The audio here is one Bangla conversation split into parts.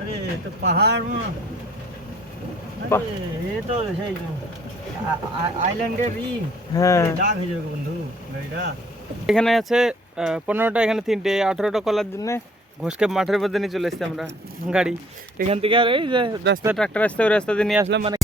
আরে তো পাহাড় আরে এ তো সেই আ- আ- আইল্যান্ডের ই হ্যাঁ। ডাক হয়ে যাবে বন্ধু গাড়িটা। এখানে আছে পনেরোটা এখানে তিনটে আঠেরোটা কলার জন্য ঘোষকে মাঠের মধ্যে নিয়ে চলে এসছি আমরা গাড়ি। এখান থেকে আর এই যে রাস্তা ট্রাক্টর রাস্তা ওই রাস্তা দিয়ে নিয়ে আসলাম মানে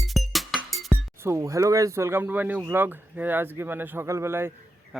so hello guys welcome to my new blog আজকে মানে সকালবেলায়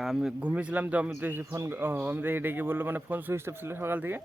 আমি ঘুমিয়েছিলাম তো অমিত এসে ফোন অমিত এসে ডেকে বলল মানে ফোন সুইচ অফ ছিল সকাল থেকে।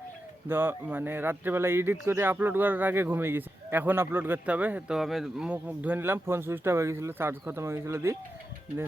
মানে রাত্রিবেলা এডিট করে আপলোড করার আগে ঘুমিয়ে গেছি। এখন আপলোড করতে হবে, তো আমি মুখ মুখ ধুয়ে নিলাম ফোন সুইচ অফ হয়ে গেছিল চার্জ খতম হয়ে গেছিল দিই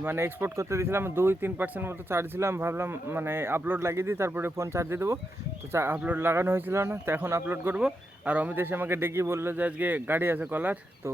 মানে এক্সপোর্ট করতে দিয়েছিলাম, দুই তিন পার্সেন্ট মতো চার্জ ছিল আমি ভাবলাম মানে আপলোড লাগিয়ে দিই, তারপরে ফোন চার্জ দিয়ে দেবো। তো আপলোড লাগানো হয়েছিল না, তো এখন আপলোড করব। আর অমিত এসে আমাকে ডেকে বলল যে আজকে গাড়ি আছে কলার, তো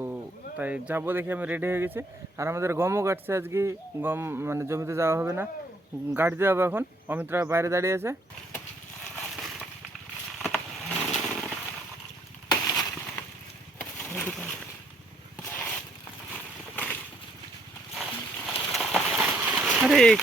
তাই যাব দেখে আমি রেডি হয়ে গেছি। আর আমাদের গমও কাটছে আজকে, গম মানে জমিতে যাওয়া হবে না। গাড়িতে যাব এখন, অমিতরা বাইরে দাঁড়িয়ে আছে।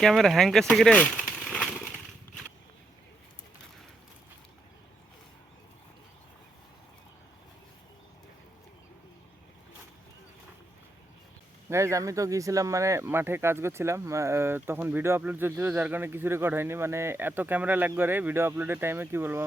ক্যামেরা হ্যাং ಹೆಂಗೆ কিরে? গাইজ আমি তো গিয়েছিলাম মানে মাঠে কাজ করছিলাম তখন ভিডিও আপলোড চলছিল, যার কারণে কিছু রেকর্ড হয়নি। মানে এত ক্যামেরা লাগবে রে ভিডিও আপলোডের টাইমে কি বলব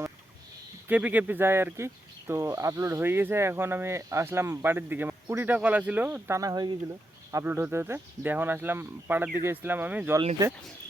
কেপি কেপি যায় আর কি। তো আপলোড হয়ে গেছে, এখন আমি আসলাম বাড়ির দিকে। কুড়িটা কলা ছিল টানা হয়ে গেছিল। আপলোড হতে হতে। দিয়ে এখন আসলাম, পাড়ার দিকে এসেছিলাম আমি, জল নিতে।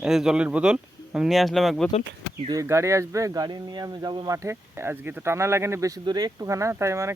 এই জলের বোতল, আমি নিয়ে আসলাম এক বোতল। দিয়ে গাড়ি আসবে, গাড়ি নিয়ে আমি যাব মাঠে। আজকে তো টানা লাগেনি, বেশি দূরে একটুখানা, তাই মানে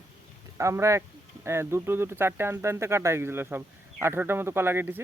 আমরা এক দুটো দুটো, চারটে আনতে আনতে কাটা হয়ে গেছিল সব। আঠেরোটার মতো কলা কেটেছি,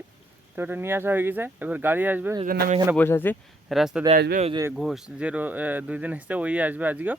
তো ওটা নিয়ে আসা হয়ে গেছে। এবার গাড়ি আসবে সেই জন্য আমি এখানে বসে আছি। রাস্তা দিয়ে আসবে, ওই যে ঘোষ, যে দুই দিন এসছে, ওই আসবে আজকেও।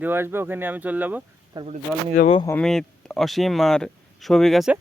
দেও আসবে, ওখানে আমি চলে যাব। তারপরে জল নিয়ে যাব, অমিত, অসীম আর সবিক আছে।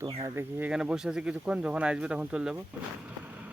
তো হ্যাঁ দেখি এখানে বসে আছি কিছুক্ষণ যখন আসবে তখন চলে যাব।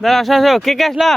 দাদা আসো আসো। কে কে আসলা?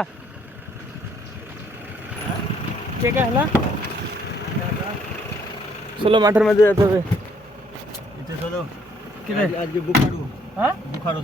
কে কে আসলা? চলো মাঠের মধ্যে যেতে হবে। চলো। কি রে? আজ- আজকে হ্যাঁ?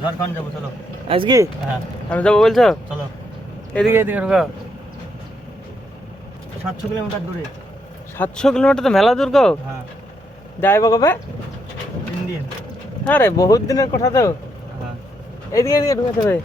ঝাড়খণ্ড যাব চলো। আজকে? হ্যাঁ। আমি যাব বলছো? চলো। এদিকে এদিকে ঢোকা সাতশো কিলোমিটার দূরে। সাতশো কিলোমিটার তো মেলা দূর গো। হ্যাঁ। যাইব কবে? তিন দিন হ্যাঁ রে বহুত দিনের কথা তো। হ্যাঁ। এদিকে এদিকে ঢুকাতে হবে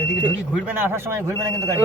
এদিকে ঢুকি ঘুরবে না আসার সময় ঘুরবে না কিন্তু গাড়ি।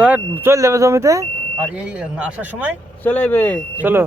চল যাবে জমিতে? আর এই আসার সময়? চলে যাবে। চলো।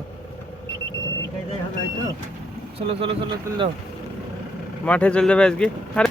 চলো চলো চলো চলে যাও। মাঠে চলে যাবে আজকে। আরে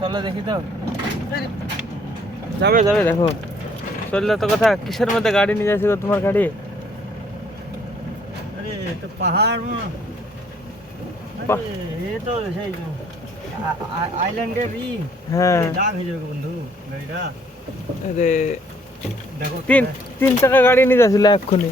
চলো দেখি তো। যাবে যাবে দেখো। চললে তো কথা কিসের মধ্যে গাড়ি নিয়ে যাচ্ছি গো তোমার গাড়ি? আরে তো পাহাড় এ তো সেই আইল্যান্ডের ই। হ্যাঁ। ডাক হয়ে যাবে বন্ধু গাড়িটা। আরে দেখো তিন তিন টাকা গাড়ি নিয়ে যাচ্ছিল এক্ষুনি।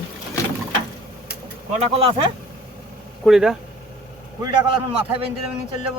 কটা কলা আছে? কুড়িটা। কুড়িটা কলা এখন মাথায় বেঁধে আমি নিয়ে চলে যাব।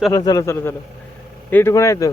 চলো চলো চলো চলো। এইটুকু নাই তো?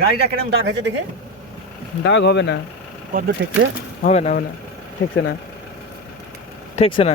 গাড়িটা কিরম দাগ হয়েছে দেখে? দাগ হবে না। কত ঠেকছে? হবে না হবে না। ঠেকছে না। ঠেকছে না?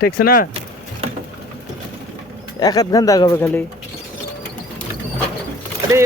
ঠেকছে না? এক আধ ঘণ্টা হবে খালি। আরে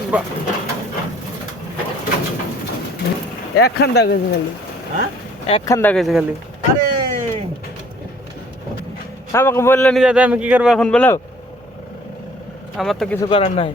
একখান দাগ হয়েছে খালি। হ্যাঁ? একখান দাগ হয়েছে খালি। আরে! আমাকে বললে নি দাদা আমি কি করব এখন বলো? আমার তো কিছু করার নাই।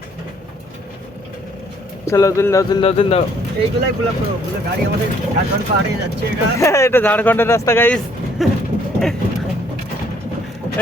চলো তুল দাও তুল দাও তুল দাও। এইগুলাই ব্লক করো। বলে গাড়ি আমাদের ঝাড়খণ্ড পাহাড়ে যাচ্ছে এটা। এটা ঝাড়খণ্ডের রাস্তা গাইস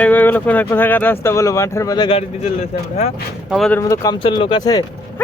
এইগুলো কোথায় কোথাকার রাস্তা বলো? মাঠের মধ্যে গাড়ি দিয়ে চলে যাচ্ছে আমরা হ্যাঁ? আমাদের মতো কামচল লোক আছে?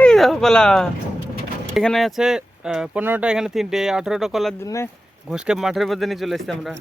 এই দেখো এখানে আছে পনেরোটা, এখানে তিনটে, আঠেরোটা কলার জন্য ঘোষকে মাঠের মধ্যে নিয়ে চলে এসছি আমরা,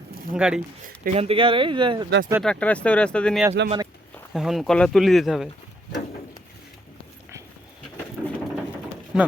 গাড়ি। এখান থেকে আর এই যে রাস্তা, ট্রাক্টর রাস্তা ওই রাস্তা দিয়ে নিয়ে আসলাম মানে এখন কলা তুলে দিতে হবে। না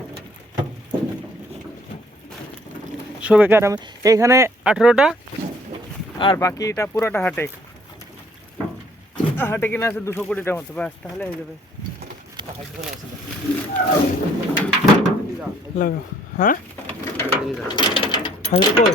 সবেকার আমি এইখানে আঠেরোটা, আর বাকিটা পুরোটা হাটে। হাটে কিনা আছে দুশো কোটিটার মতো বাস তাহলে হয়ে যাবে। হ্যাঁ? হাজার কই?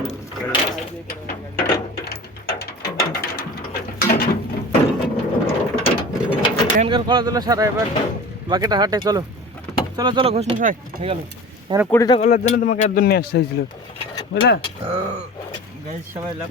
এখানকার তোলা সারা এবার বাকিটা হাটে চলো। চলো চলো ঘোষ মশাই। হয়ে গেল। এখানে কুড়িটা কলার জন্য তোমাকে একদম নিয়ে আসতে হয়েছিল। বুঝলা? গাড়ি সবাই লাভ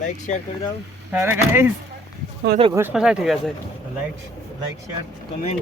লাইক শেয়ার করে দাও। আরে গাইস ওদের ঘোষ মশাই ঠিক আছে। লাইক লাইক শেয়ার কমেন্ট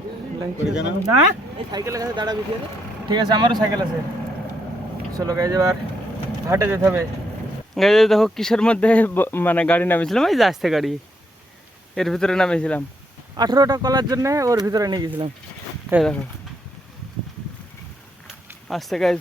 করে জানাও। না এই সাইকেলের কাছে দাঁড়াবি ঠিক আছে ঠিক আছে আমারও সাইকেল আছে। চলো গাইজ এবার হাটে যেতে হবে। গাইজ দেখো কিসের মধ্যে মানে গাড়ি নামিয়েছিলাম? এই যে আসতে গাড়ি। এর ভিতরে নামিয়েছিলাম। আঠেরোটা কলার জন্য ওর ভিতরে নিয়ে গেছিলাম। এই দেখো। আসতে গাইজ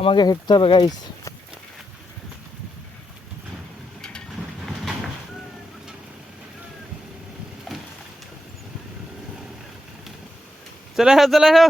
আমাকে হেঁটতে হবে গাইজ চলে আসো চলে আসো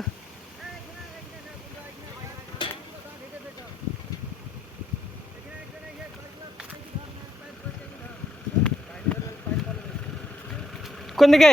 কোন দিকে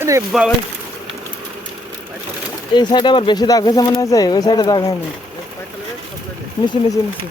আরে বাবা এই সাইডে আবার বেশি দাগ হয়েছে মনে হয়েছে ওই সাইডে দাগ হয়নি নিচে নিচে নিচে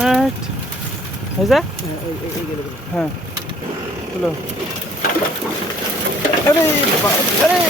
আট। হয়েছে হ্যাঁ চলো আরে বাপ আরে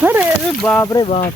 আরে আরে বাপ রে বাপ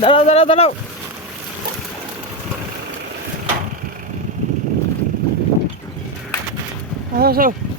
দাঁড়াও দাঁড়াও দাঁড়াও আসো এই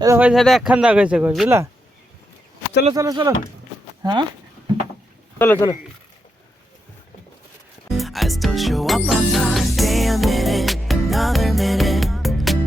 একখান দাগ হয়েছে কই বুঝলা? চলো চলো চলো। হ্যাঁ? চলো চলো। I still show up on time. Stay a minute, another minute.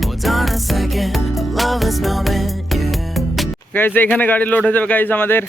Hold on a second. I love this moment, guys এখানে গাড়ি লোড হয়ে যাবে গাইজ আমাদের।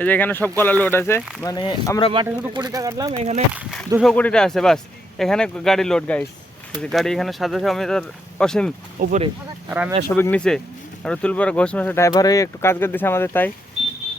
এই যে এখানে সব কলা লোড আছে। মানে আমরা মাঠে শুধু কুড়িটা কাটলাম এখানে দুশো কুড়িটা আছে বাস। এখানে গাড়ি লোড গাইজ যে গাড়ি এখানে সাজাছে আমি তার অসীম উপরে। আর আমি সবিক নিচে। আর তুলবার ঘোষ মাসে ড্রাইভার হয়ে একটু কাজ করে দিছে আমাদের তাই।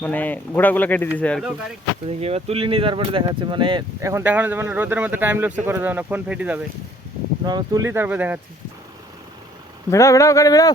মানে ঘোড়াগুলো কেটে দিছে আর কি। তো দেখি, এবার তুলিনি তারপরে দেখাচ্ছে। মানে এখন দেখানো যাবে মানে রোদের মধ্যে টাইম লসে করে যাবে না ফোন ফেটে যাবে। তুলি তারপরে দেখাচ্ছি। ভেড়াও ভেড়াও, গাড়ি ভেড়াও।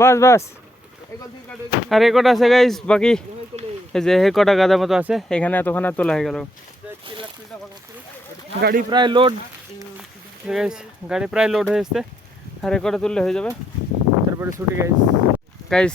বাস বাস। আর এ কটা আছে গাইস বাকি? এই যে কটা গাদা মতো আছে। এখানে এতখানা তোলা হয়ে গেল। গাড়ি প্রায় লোড গাড়ি প্রায় লোড হয়ে এসছে আর কটা তুললে হয়ে যাবে। তারপরে ছুটি গাইস গাইস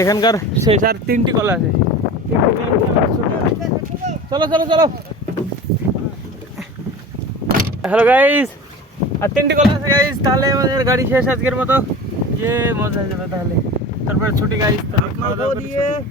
এখানকার শেষ আর তিনটি কলা আছে। চলো চলো চলো। হ্যালো গাইস আর তিনটি কলা আছে গাইস তাহলে আমাদের গাড়ি শেষ আজকের মতো। যে মজা হয়ে যাবে তাহলে। তারপরে ছুটি গাইস তারপরে খাওয়া দাওয়া করে ছুটি।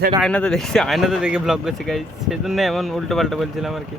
সাইড আয়নাতে দেখছি, আয়নাতে দেখে ব্লগ করছি গাইস সেই জন্য এমন উল্টো পাল্টা বলছিলাম আর কি।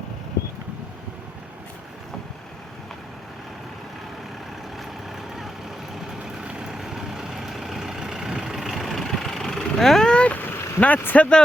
নাচছে তো।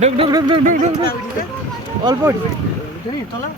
ডুক ডুক ডুক ডুক ডুক ডুক। অল্প তোলা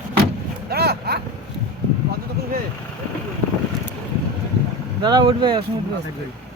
দাদা উঠবে চাকা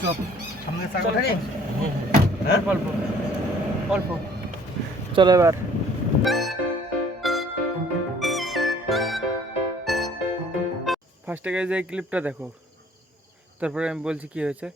চলো, হ্যাঁ? এবার। ফার্স্টে গাইজ এই ক্লিপটা দেখো। তারপরে আমি বলছি কি হয়েছে?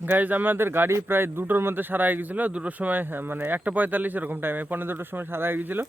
গাইজ আমাদের গাড়ি প্রায় দুটোর মধ্যে সারা হয়ে গেছিল। দুটোর সময় হ্যাঁ, মানে একটা পঁয়তাল্লিশ এরকম টাইমে পনেরো দুটোর সময় সারা হয়ে গেছিল।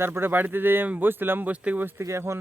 তারপরে বাড়িতে যেয়ে আমি বসছিলাম। বসতে থেকে এখন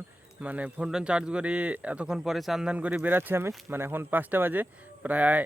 মানে ফোন টোন চার্জ করি এতক্ষণ পরে চান ধান করে বেরাচ্ছি আমি। মানে এখন পাঁচটা বাজে প্রায়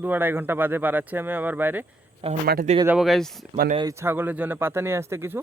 দু আড়াই ঘণ্টা বাদে পারাচ্ছি আমি আবার বাইরে। এখন মাঠের দিকে যাব গাইস মানে এই ছাগলের জন্য পাতা নিয়ে আসতে কিছু।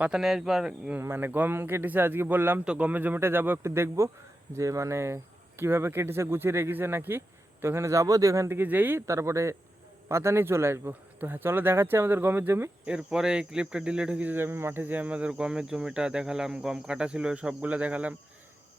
পাতা নিয়ে আসবার মানে গম কেটেছে আজকে বললাম, তো গমের জমিটা যাব একটু দেখব, যে মানে কীভাবে কেটেছে, গুছিয়ে রেখেছে নাকি। তো ওখানে যাব, দিয়ে ওখান থেকে যেই, তারপরে পাতা নিয়ে চলে আসব। তো হ্যাঁ চলো দেখাচ্ছি আমাদের গমের জমি। এরপরে এই ক্লিপটা ডিলিট হয়ে গেছে, যে আমি মাঠে যেয়ে আমাদের গমের জমিটা দেখালাম, গম কাটা ছিল সবগুলো দেখালাম।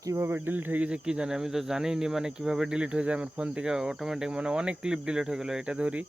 কীভাবে ডিলিট হয়ে গেছে কি জানি, আমি তো জানিই নি মানে কীভাবে ডিলিট হয়ে যায়। আমার ফোন থেকে অটোমেটিক মানে অনেক ক্লিপ ডিলিট হয়ে গেলো, এটা ধরি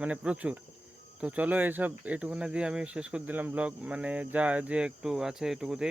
মানে প্রচুর। তো চলো এইসব এটুকুনা দিয়ে আমি শেষ করে দিলাম ব্লগ মানে যা যে একটু আছে এটুকুতে।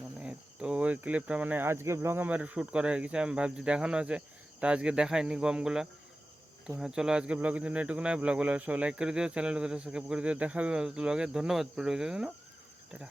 মানে তো ওই ক্লিপটা মানে আজকে ব্লগ আমার শ্যুট করা হয়ে গেছে, আমি ভাবছি দেখানো আছে, তা আজকে দেখাইনি গমগুলা। তো হ্যাঁ চলো আজকে ব্লগের জন্য এটুকু নয় ব্লগগুলো সব লাইক করে দিও চ্যানেলটা সাবস্ক্রাইব করে দিও। দেখাবে ব্লগে ধন্যবাদ পুরো জন্য। টাটা।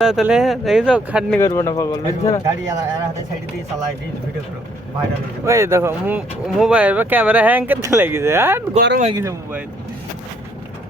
তাহলে এই তো খাটনি করব না পাগল বুঝছ না? ওই দেখো মোবাইল বা ক্যামেরা হ্যাং করতে লেগেছে আর গরম হয়ে গেছে মোবাইল।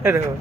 দেখো।